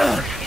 Ugh.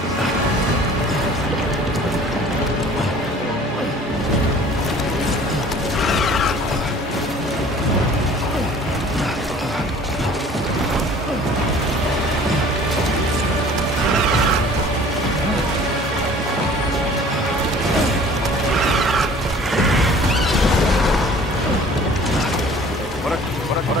Hola,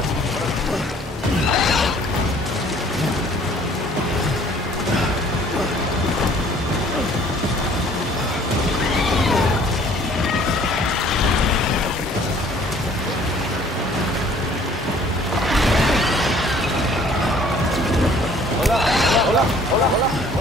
hola, hola.